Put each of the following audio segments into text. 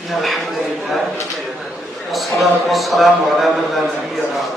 إن الحمد لله والصلاة والسلام على من لا نبي بعد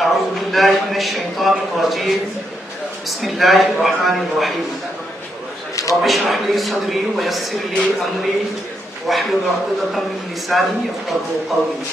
أعوذ بالله من الشيطان الرجيم بسم الله الرحمن الرحيم رب اشرح لي صدري ويسر لي أمري واحلل عقدة من لساني يفقهوا قولي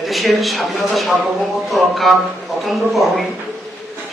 এদেশের স্বাধীনতা সার্বভৌমত্ব রক্ষার অতন্ত্র প্রহরী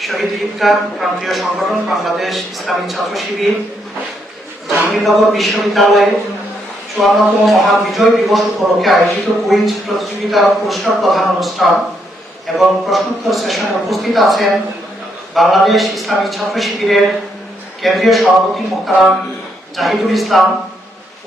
শহীদ ঈদগাহ প্রান্তীয় সংগঠন বাংলাদেশ ইসলামী ছাত্র শিবির জাহাঙ্গীরনগর বিশ্ববিদ্যালয়ে চুয়ান্নতম মহান বিজয় দিবস উপলক্ষে আয়োজিত কুইজ প্রতিযোগিতার পুরস্কার প্রধান অনুষ্ঠান এবং প্রশ্নোত্তর সেশনে উপস্থিত আছেন বাংলাদেশ ইসলামী ছাত্র শিবিরের কেন্দ্রীয় সভাপতি মোহতারাম জাহিদুল ইসলাম।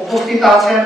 উপস্থিত আছেন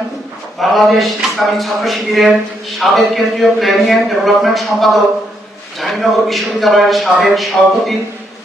বাংলাদেশ ইসলামী ছাত্র শিবিরের সাবেক কেন্দ্রীয় প্ল্যানিং অ্যান্ড ডেভেলপমেন্ট সম্পাদক জাহাঙ্গীরনগর বিশ্ববিদ্যালয়ের সাবেক সভাপতি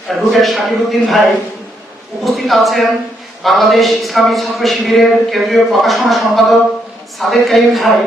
অ্যাডভোকেট শাকিবুদ্দিন ভাই। উপস্থিত আছেন বাংলাদেশ ইসলামী ছাত্র শিবিরের কেন্দ্রীয় প্রকাশনা সম্পাদক সাদেক কাইম ভাই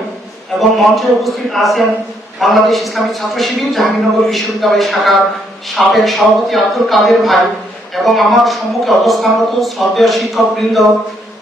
এবং মঞ্চে উপস্থিত আছেন বাংলাদেশ ইসলামী ছাত্র শিবির জাহাঙ্গীরনগর বিশ্ববিদ্যালয় শাখার সাবেক সভাপতি আব্দুল কাদের ভাই এবং আমার সম্মুখে অবস্থানরত শ্রদ্ধেয় শিক্ষক বৃন্দ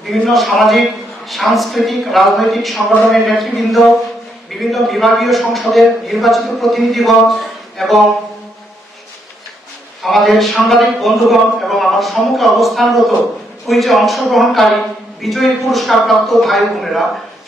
বিভিন্ন সামাজিক, সাংস্কৃতিক, রাজনৈতিক সংগঠনের নেতৃবৃন্দ, বিভিন্ন বিভাগীয় সংসদের নির্বাচিত প্রতিনিধিগণ এবং আমাদের সাংবাদিক বন্ধুগণ এবং আমার সম্মুখে অবস্থানরত কুইজে অংশগ্রহণকারী বিজয়ী পুরস্কার প্রাপ্ত ভাই বোনেরা,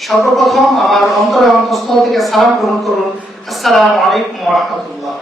সর্বপ্রথম আমার অন্তরে অন্তঃস্থল থেকে সালাম গ্রহণ করুন। আসসালামু আলাইকুম ওয়া রাহমাতুল্লাহ।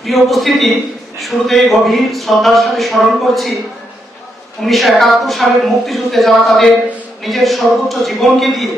প্রিয় উপস্থিতি, শুরুতেই গভীর শ্রদ্ধার সাথে স্মরণ করছি, উনিশশো একাত্তর সালের মুক্তিযুদ্ধে যারা তাদের নিজের সর্বোচ্চ জীবনকে দিয়ে,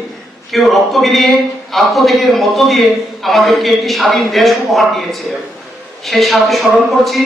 কেউ রক্ত বিলিয়ে আত্মত্যাগের মধ্য দিয়ে আমাদেরকে একটি স্বাধীন দেশ উপহার দিয়েছে। সেই সাথে স্মরণ করছি,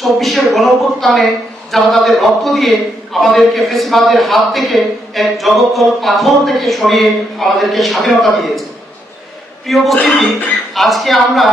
চব্বিশের গণঅভ্যুত্থানে যারা তাদের রক্ত দিয়ে আমাদেরকে ফেসিবাদের হাত থেকে এক জগত্তল পাথর থেকে সরিয়ে আমাদেরকে স্বাধীনতা দিয়েছে। প্রিয় উপস্থিতি, আজকে আমরা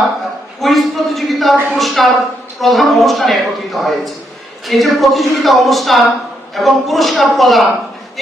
কুইজ প্রতিযোগিতার পুরস্কার প্রধান অনুষ্ঠানে একত্রিত হয়েছে। এই যে প্রতিযোগিতা অনুষ্ঠান এবং পুরস্কার প্রদান,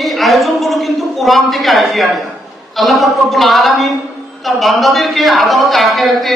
এই আয়োজনগুলো কিন্তু কোরআন থেকে আইডিয়া নেওয়া আল্লাহ রব্বুল আলামিন তার বান্দাদেরকে আদালতে আখেরাতে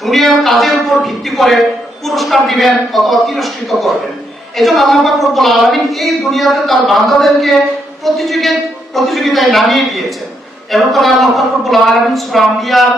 দুনিয়ার কাজের উপর ভিত্তি করে পুরস্কার দিবেন অথবা তিরস্কৃত করবেন। এজন্য আল্লাহ পাক রব্বুল আলামিন এই দুনিয়াতে তার বান্দাদেরকে প্রতিযোগিতা প্রতিযোগিতায় নামিয়ে দিয়েছেন। এবং তারা আল্লাহ পাক রব্বুল আলামিন সূরা আম্বিয়ার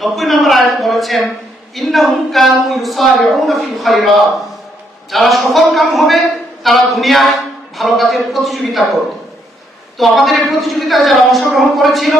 90 নম্বর বলেছেন, ইন্নাহুম কানু ইউসারিউনা ফিল যারা সফল কাম হবে, তারা দুনিয়ায় ভালো কাজের প্রতিযোগিতা করবে। তো আমাদের এই প্রতিযোগিতায় যারা অংশগ্রহণ করেছিল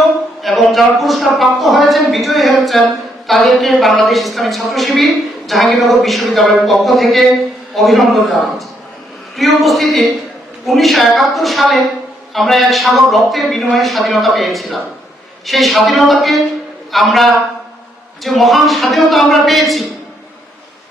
এবং যারা পুরস্কার প্রাপ্ত হয়েছেন, বিজয়ী হয়েছেন, তাদেরকে বাংলাদেশ ইসলামী ছাত্র শিবির জাহাঙ্গীরনগর বিশ্ববিদ্যালয়ের পক্ষ থেকে অভিনন্দন জানাচ্ছি প্রিয় উপস্থিতি, উনিশশো একাত্তর সালে আমরা এক সাগর রক্তের বিনিময়ে স্বাধীনতা পেয়েছিলাম। সেই স্বাধীনতাকে আমরা, যে মহান স্বাধীনতা আমরা পেয়েছি,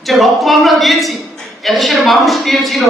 যে রক্ত আমরা দিয়েছি, এদেশের মানুষ দিয়েছিল,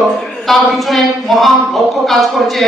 তার পিছনে মহান লক্ষ্য কাজ করেছে,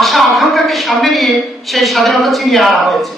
আশা আকাঙ্ক্ষাকে সামনে নিয়ে সেই স্বাধীনতা ছিনিয়ে আনা হয়েছে।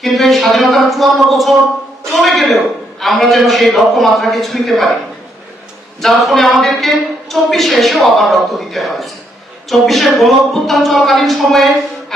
কিন্তু এই স্বাধীনতার চুয়ান্ন বছর চলে গেলেও আমরা যেন সেই লক্ষ্য লক্ষ্যমাত্রাকে ছুঁইতে পারি যার ফলে আমাদেরকে চব্বিশে এসেও আবার রক্ত দিতে হয়েছে। চব্বিশের গণ অভ্যুত্থান চলাকালীন সময়ে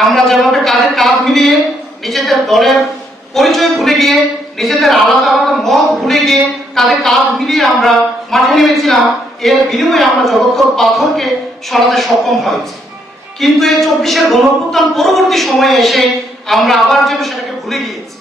আমরা যেভাবে কাঁধে কাঁধ মিলিয়ে নিজেদের দলের পরিচয় ভুলে গিয়ে, নিজেদের আলাদা আলাদা মত ভুলে গিয়ে কাঁধে কাঁধ মিলিয়ে আমরা মাঠে নেমেছিলাম, এর বিনিময়ে আমরা জগত্তর পাথরকে সরাতে সক্ষম হয়েছি। কিন্তু এই চব্বিশের গণ অভ্যুত্থান পরবর্তী সময়ে এসে আমরা আবার যেন সেটাকে ভুলে গিয়েছি।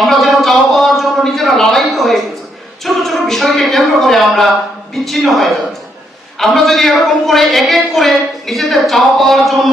আমরা যেন চাওয়া পাওয়ার জন্য নিজেরা লালায়িত হয়ে গেছি ছোট ছোট বিষয়কে কেন্দ্র করে আমরা বিচ্ছিন্ন হয়ে যাচ্ছি। আমরা যদি এরকম করে এক এক করে নিজেদের চাওয়া পাওয়ার জন্য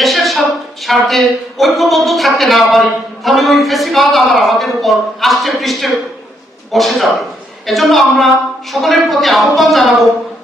দেশের স্বার্থে ঐক্যবদ্ধ থাকতে না পারি, তাহলে ওই ফেসিবাদ আবার আমাদের উপর আষ্টে পৃষ্ঠে বসে যাবে। এজন্য আমরা সকলের প্রতি আহ্বান জানাব,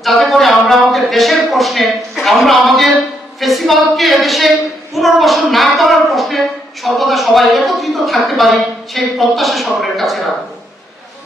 যাতে করে আমরা আমাদের দেশের প্রশ্নে, আমরা আমাদের ফেসিবাদকে এদেশে পুনর্বাসন না করার প্রশ্নে সর্বদা সবাই একত্রিত থাকতে পারি, সেই প্রত্যাশা সকলের কাছে রাখব।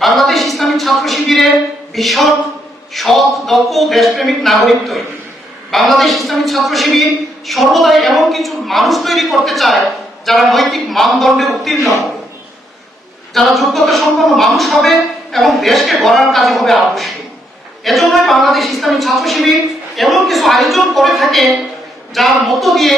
বাংলাদেশ ছাত্র শিবিরের ভীষণ সৎ, দক্ষ, দেশপ্রেমিক, নাগরিক তৈরি। বাংলাদেশ ইসলামী ছাত্র শিবির সর্বদাই এমন কিছু মানুষ তৈরি করতে চায় যারা নৈতিক মানদণ্ডে উত্তীর্ণ হবে। যারা যোগ্যতা সম্পন্ন মানুষ হবে এবং দেশকে গড়ার কাজে হবে আবশ্যক এজন্যই বাংলাদেশ ইসলামী ছাত্র শিবির এমন কিছু আয়োজন করে থাকে যার মধ্য দিয়ে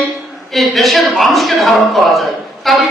এই দেশের মানুষকে ধারণ করা যায়। তারই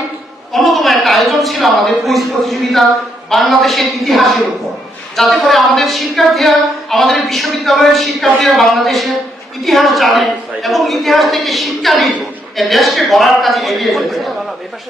অন্যতম একটা আয়োজন ছিল আমাদের কুইজ প্রতিযোগিতা বাংলাদেশের ইতিহাসের উপর। যাতে করে আমাদের শিক্ষার্থীরা, আমাদের বিশ্ববিদ্যালয়ের শিক্ষার্থীরা বাংলাদেশের ইতিহাস জানে এবং ইতিহাস থেকে শিক্ষা নিয়ে দেশকে গড়ার কাজে এগিয়ে যেতে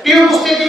প্রিয় উপস্থিতি,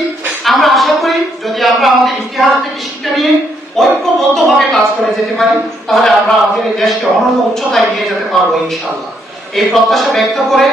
আমরা আশা করি যদি আমরা আমাদের ইতিহাস থেকে শিক্ষা নিয়ে ঐক্যবদ্ধভাবে কাজ করে যেতে পারি, তাহলে আমরা আমাদের এই দেশকে অনন্য উচ্চতায় নিয়ে যেতে পারব ইনশাআল্লাহ। এই প্রত্যাশা ব্যক্ত করে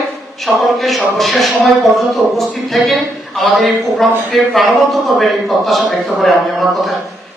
সকলকে সর্বশেষ সময় পর্যন্ত উপস্থিত থেকে আমাদের এই প্রোগ্রামকে প্রাণবন্ত করবেন এই প্রত্যাশা ব্যক্ত করে আমি আমার কথা